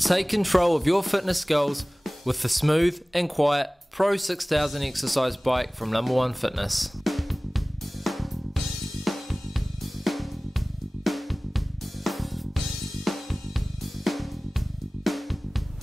Take control of your fitness goals with the smooth and quiet Pro 6000 exercise bike from Number One Fitness.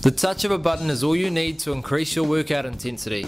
The touch of a button is all you need to increase your workout intensity.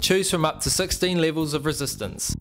Choose from up to 16 levels of resistance.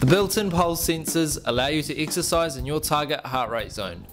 The built-in pulse sensors allow you to exercise in your target heart rate zone.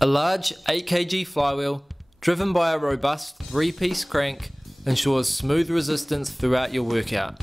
A large 8kg flywheel driven by a robust 3-piece crank ensures smooth resistance throughout your workout.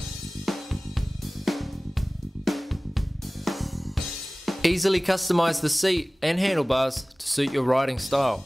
Easily customize the seat and handlebars to suit your riding style.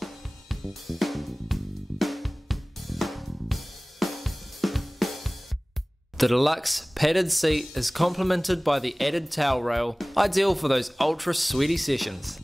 The deluxe padded seat is complemented by the added towel rail, ideal for those ultra sweaty sessions.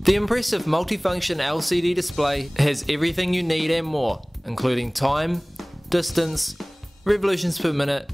The impressive multifunction LCD display has everything you need and more, including time, distance, revolutions per minute,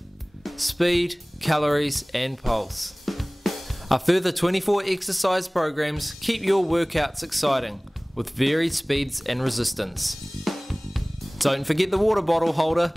speed, calories and pulse. A further 24 exercise programs keep your workouts exciting with varied speeds and resistance. Don't forget the water bottle holder.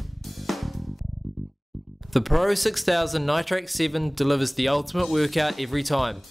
The Pro 6000 Ni-Trac7 delivers the ultimate workout every time.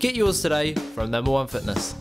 Get yours today from Number One Fitness.